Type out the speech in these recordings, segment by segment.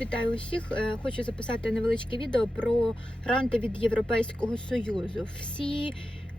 Вітаю усіх! Е, Хочу записати невеличке відео про гранти від Європейського Союзу. Всі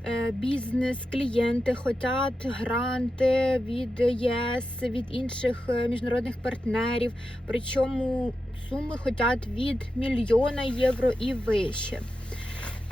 е, бізнес-клієнти хочуть гранти від ЄС, від інших е, міжнародних партнерів. Причому суми хочуть від мільйона євро і вище.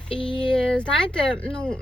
І знаєте, ну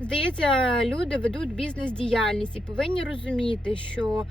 здається, люди ведуть бізнес-діяльність і повинні розуміти, що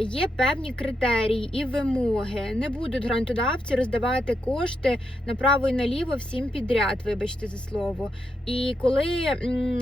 є певні критерії і вимоги. Не будуть грантодавці роздавати кошти направо і наліво всім підряд, вибачте за слово. І коли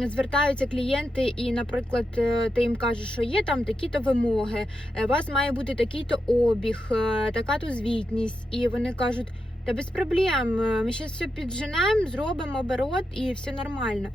звертаються клієнти, і, наприклад, е, ти їм кажеш, що є там такі-то вимоги, е, у вас має бути такий-то обіг, е, така-то звітність, і вони кажуть. Та без проблем. Ми зараз все підженемо, зробимо оборот і все нормально.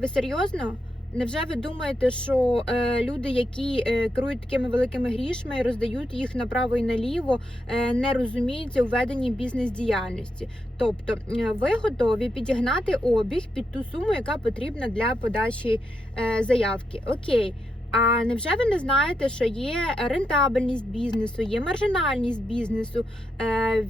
Ви серйозно? Невже ви думаєте, що е, люди, які е, керують такими великими грішми, роздають їх направо і наліво, е, не розуміються у веденні бізнес-діяльності? Тобто, е, ви готові підігнати обіг під ту суму, яка потрібна для подачі е, заявки? Окей. А невже ви не знаєте, що є рентабельність бізнесу, є маржинальність бізнесу? Е,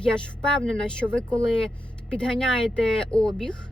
я ж впевнена, що ви коли підганяєте обіг,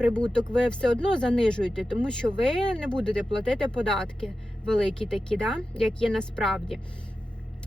прибуток, ви все одно занижуєте, тому що ви не будете платити податки великі такі, да? як є насправді.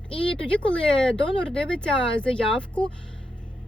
І тоді, коли донор дивиться заявку,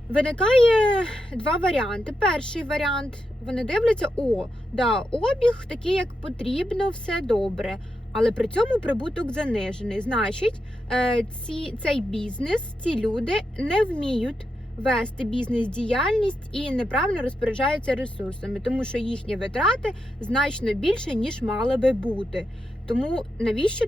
виникає два варіанти. Перший варіант вони дивляться: о, да, обіг такий, як потрібно, все добре. Але при цьому прибуток занижений. Значить, е, ці, цей бізнес, ці люди не вміють вести бізнес-діяльність і неправильно розпоряджаються ресурсами, тому що їхні витрати значно більше, ніж мали би бути. Тому навіщо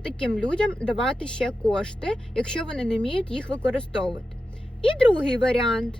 таким людям давати ще кошти, якщо вони не вміють їх використовувати? І другий варіант,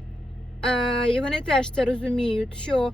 е, і вони теж це розуміють, що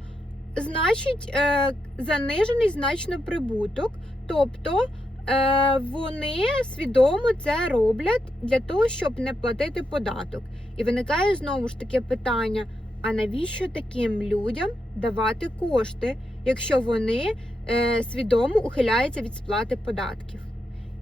значить е, занижений значно прибуток, тобто. Е, вони свідомо це роблять для того, щоб не платити податок. І виникає знову ж таке питання: а навіщо таким людям давати кошти, якщо вони е, свідомо ухиляються від сплати податків?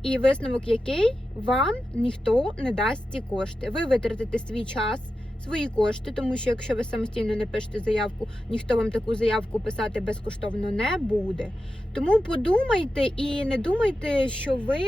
І висновок, який вам ніхто не дасть ці кошти. Ви витратите свій час, свої кошти, тому що якщо ви самостійно не пишете заявку, ніхто вам таку заявку писати безкоштовно не буде. Тому подумайте і не думайте, що ви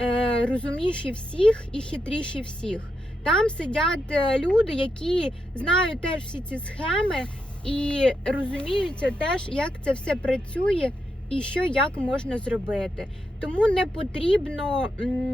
е, розумніші всіх і хитріші всіх. Там сидять е, люди, які знають теж всі ці схеми і розуміються теж, як це все працює і що як можна зробити. Тому не потрібно,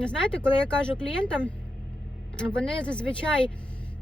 знаєте, коли я кажу клієнтам, вони зазвичай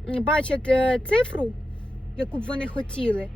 бачать е, цифру, яку б вони хотіли,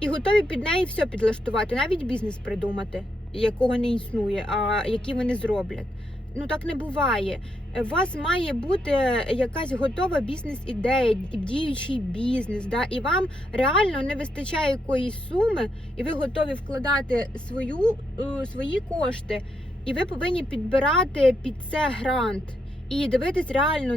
і готові під неї все підлаштувати, навіть бізнес придумати, якого не існує, а який вони зроблять. Ну так не буває. У вас має бути якась готова бізнес-ідея, діючий бізнес, да? і вам реально не вистачає якоїсь суми, і ви готові вкладати свою, е, свої кошти, і ви повинні підбирати під це грант. І дивитись реально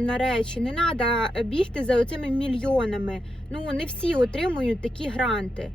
на речі. Не треба бігти за оцими мільйонами. Ну не всі отримують такі гранти.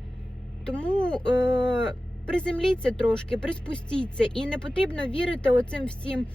Тому е, приземліться трошки, приспустіться, і не потрібно вірити оцим всім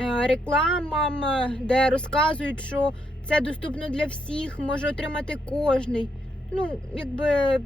е, рекламам, де розказують, що це доступно для всіх, може отримати кожний. Ну, якби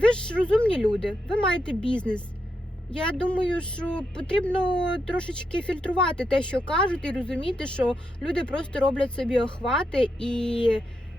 ви ж розумні люди, ви маєте бізнес. Я думаю, що потрібно трошечки фільтрувати те, що кажуть, і розуміти, що люди просто роблять собі охвати і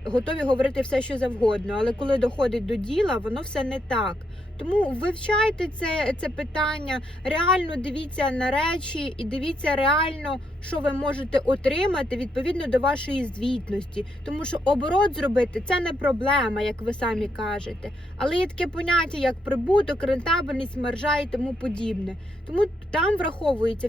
готові говорити все, що завгодно. Але коли доходить до діла, воно все не так. Тому вивчайте це, це питання, реально дивіться на речі і дивіться реально, що ви можете отримати відповідно до вашої звітності. Тому що оборот зробити це не проблема, як ви самі кажете. Але є таке поняття, як прибуток, рентабельність, маржа і тому подібне. Тому там враховуються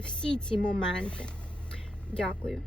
всі ці моменти. Дякую.